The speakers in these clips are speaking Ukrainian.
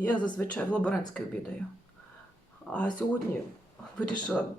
Я зазвичай в лаборантській обідаю. А сьогодні вирішила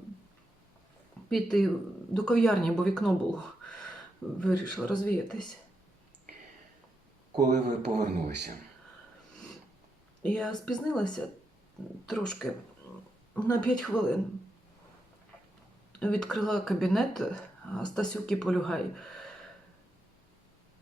піти до кав'ярні, бо вікно було. Вирішила розвіятись. Коли ви повернулися? Я спізнилася трошки на 5 хвилин. Відкрила кабінет, а Стасюк і полюгай.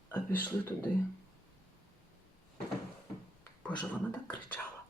А пішли туди. Боже, вона так кричала.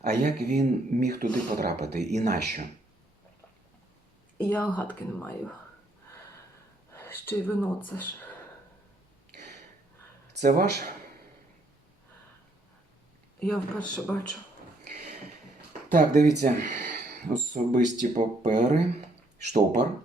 А як він міг туди потрапити і нащо? Я гадки не маю. Ще й вино це ж. Це ваш? Я вперше бачу. Так, дивіться. Особисті папери, штопор,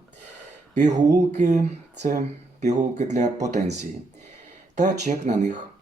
пігулки це пігулки для потенції. Та чек на них.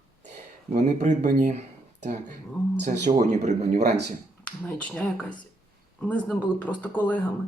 Вони придбані. Так, це сьогодні придбані вранці. Маячня якась. Ми з ним були просто колегами.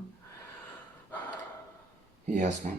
Ясно.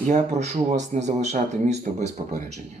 Я прошу вас не залишати місто без попередження.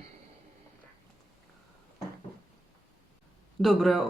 Добре,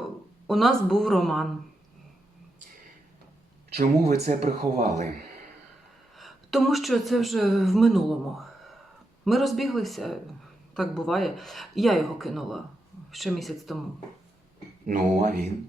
у нас був роман. Чому ви це приховали? Тому що це вже в минулому. Ми розбіглися, так буває. Я його кинула ще місяць тому. Ну, а він?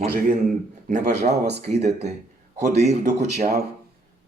Може, він не бажав вас кидати, ходив, докучав,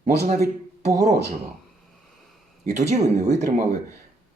може, навіть погороджував. І тоді ви не витримали,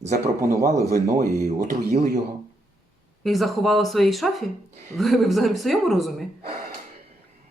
запропонували вино і отруїли його. І заховала в своїй шафі? Ви, ви взагалі в своєму розумі?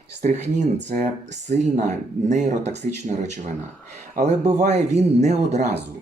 Стрихнін це сильна нейротоксична речовина. Але буває він не одразу.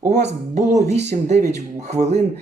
У вас було 8-9 хвилин,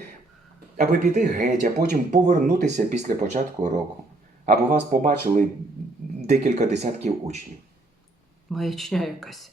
аби піти геть, а потім повернутися після початку року. Аби вас побачили декілька десятків учнів. Маячня якась.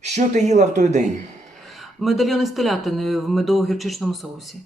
Що ти їла в той день? Медальйони з телятини в медово-гірчичному соусі.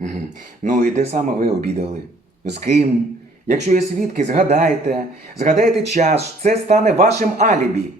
Угу. Ну і де саме ви обідали? З ким? Якщо є свідки, згадайте, згадайте час, це стане вашим алібі.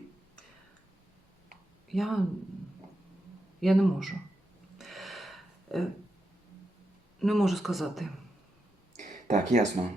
Я. Я не можу. Е, Не можу сказати. Так, ясно.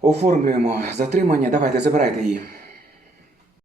Оформлюємо затримання. Давайте, забирайте її.